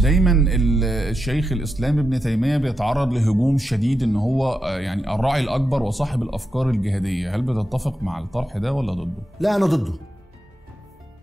دايما ال- الشيخ الاسلامي ابن تيمية بيتعرض لهجوم شديد إن هو آه، يعني الراعي الأكبر وصاحب الأفكار الجهادية. هل بتتفق مع الطرح ده ولا ضده؟ لا أنا ضده.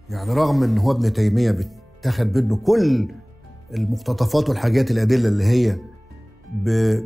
يعني رغم إن هو ابن تيمية بيتاخد منه كل المقتطفات والحاجات الأدلة اللي هي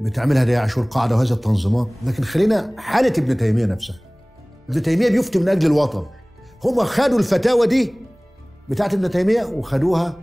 بتعملها داعش والقاعده وهذه التنظيمات لكن خلينا حالة ابن تيمية نفسها. ابن تيمية بيفتي من أجل الوطن. هم خدوا الفتاوى دي بتاعت ابن تيمية وخدوها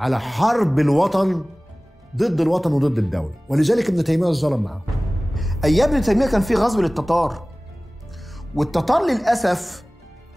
على حرب الوطن ضد الوطن وضد الدولة. ولذلك ابن تيمية ظلم معاهم أيام ابن تيمية كان في غزو للتتار. والتتار للأسف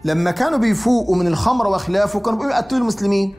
لما كانوا بيفوقوا من الخمر وخلافه كانوا بيقولوا يقتلوا المسلمين.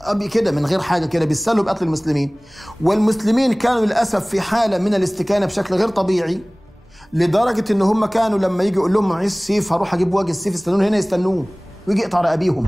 أبي كده من غير حاجة كده بيستلوا بقتل المسلمين. والمسلمين كانوا للأسف في حالة من الاستكانة بشكل غير طبيعي لدرجة إن هم كانوا لما يجي يقول لهم معيش سيف هروح أجيب وجه السيف استنوني هنا يستنوه. ويجي يقطع رقابيهم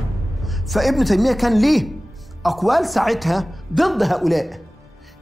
فابن تيمية كان ليه أقوال ساعتها ضد هؤلاء.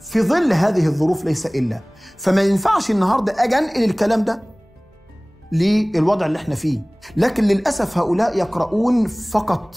في ظل هذه الظروف ليس إلا. فما ينفعش النهارده أجي انقل الكلام ده للوضع اللي إحنا فيه. لكن للأسف هؤلاء يقرؤون فقط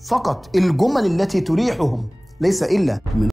فقط الجمل التي تريحهم. ليس إلا.